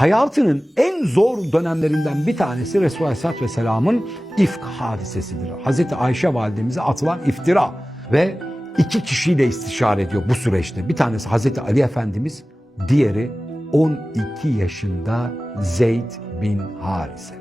hayatının en zor dönemlerinden bir tanesi Resulullah Aleyhisselatü Vesselam'ın ifk hadisesidir. Hazreti Ayşe validemize atılan iftira ve iki kişiyle istişare ediyor bu süreçte. Bir tanesi Hazreti Ali Efendimiz, diğeri 12 yaşında Zeyd bin Harise.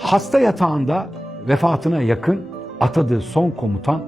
Hasta yatağında vefatına yakın atadığı son komutan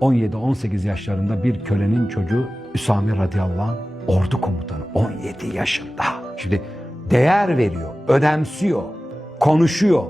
17-18 yaşlarında bir kölenin çocuğu Üsame radıyallahu anh ordu komutanı 17 yaşında. Şimdi değer veriyor, önemsiyor, konuşuyor,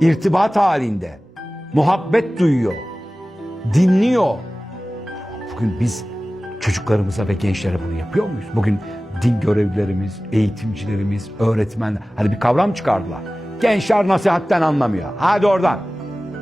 irtibat halinde, muhabbet duyuyor, dinliyor. Bugün biz çocuklarımıza ve gençlere bunu yapıyor muyuz? Bugün din görevlilerimiz, eğitimcilerimiz, öğretmenler hani bir kavram çıkardılar. Gençler nasihatten anlamıyor. Hadi oradan.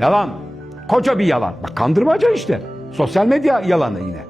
Yalan. Koca bir yalan. Bak kandırmaca işte. Sosyal medya yalanı yine.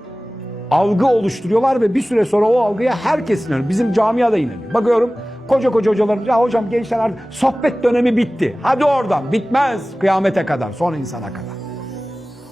Algı oluşturuyorlar ve bir süre sonra o algıya herkes inanıyor. Bizim camia da inanıyor. Bakıyorum koca koca hocalar ya hocam gençler artık sohbet dönemi bitti. Hadi oradan bitmez kıyamete kadar son insana kadar.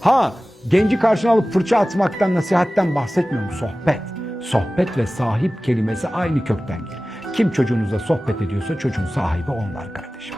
Ha genci karşına alıp fırça atmaktan, nasihatten bahsetmiyorum. Sohbet. Sohbet ve sahip kelimesi aynı kökten gelir. Kim çocuğunuzla sohbet ediyorsa çocuğun sahibi onlar kardeşim.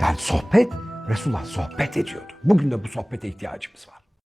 Yani sohbet, Resulullah sohbet ediyordu. Bugün de bu sohbete ihtiyacımız var.